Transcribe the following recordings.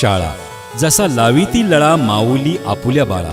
शाळा जसा लावीती लळा माऊली आपुल्या बाळा.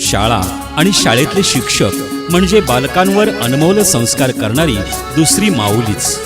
शाळा आणि शाळेतले शिक्षक म्हणजे बालकांवर अनमोल संस्कार करणारी दुसरी माऊलीच.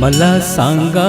मला सांगा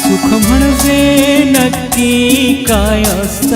सुख म्हणजे नक्की काय असत?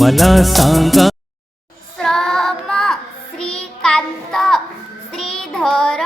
मला सांगा. श्रम श्रीकांत श्रीधर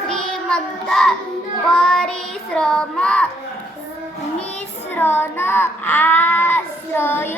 श्रीमंत परिश्रम मिश्रण आश्रय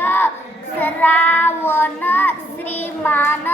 श्रावण श्रीमान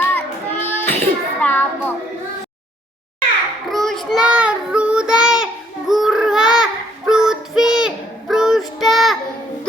विश्राम कृष्ण हृदय गुर्ह पृथ्वी पृष्ठ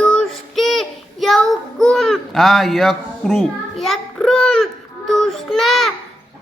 दृष्टी यौकुम। आ यकृ। यकृम तुष्ण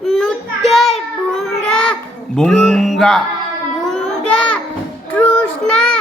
नृत्य भुंग भुंगा भुंग तृष्ण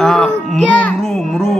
मृ मृ मृ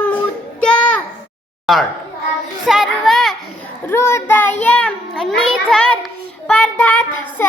मृत सर्व हृदय निधर पदार्थ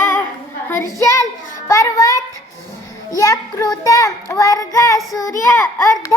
हर्षल पर्वत यकृत वर्ग सूर्य अर्ध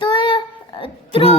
तु तृ.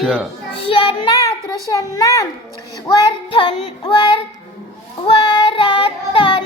श. तृष्णा तृष्णा वर्धन वर वरतन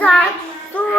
झाड तूळ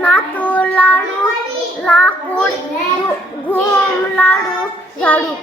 नातू लाडू लाकूड घुम लाडू झाडू.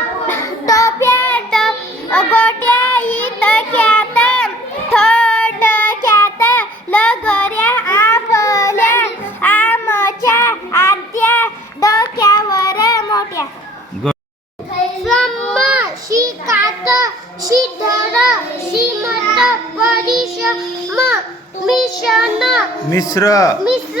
मिशन मिश्र। मिश्र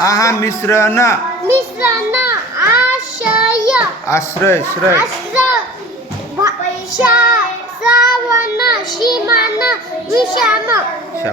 आहा मिश्रण। मिश्रण आशय आश्रय श्रय। आश्र भा- शा- श्रावण श्रीमान विषाम।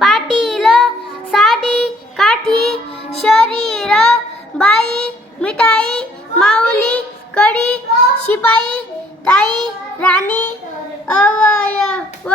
पाटील साडी काठी शरीर बाई मिठाई माऊली कडी शिपाई ताई राणी अवयव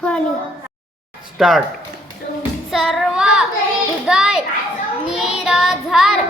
फणी. स्टार्ट. सर्व हृदय निराधार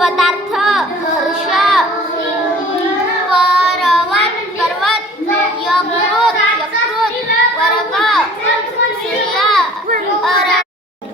पदार्थ हर्ष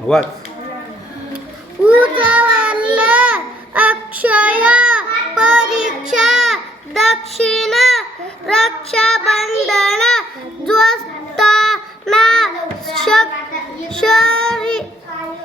वाच अक्षय परीक्षा दक्षिण रक्षाबंधन ज्वस्तना शरी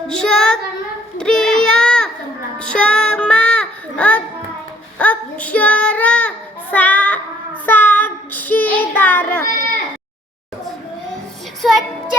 क्षत्रिय क्षमा अक्षर सा साक्षीदार। स्वच्छ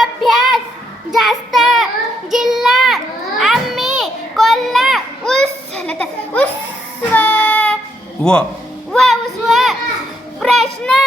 अभ्यास जास्त जिल्हा आम्ही कोल्हा उस उस्व व वस्व प्रश्न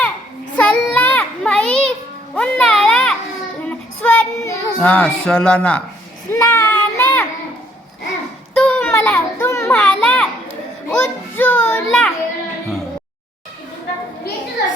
सल्ला म्हैस उन्हाळा स्वर्ण हा सलाना. स्नान. तुम्हाला तुम्हाला उज्ज्वला. हा.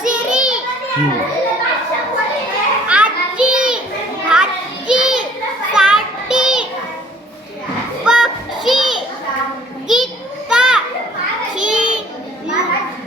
सिरी.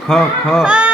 可可。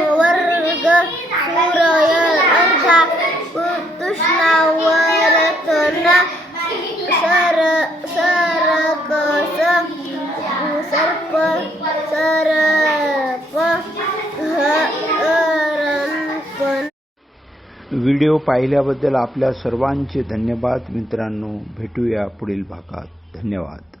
व्हिडिओ पाहिल्याबद्दल आपल्या सर्वांचे धन्यवाद मित्रांनो. भेटूया पुढील भागात. धन्यवाद.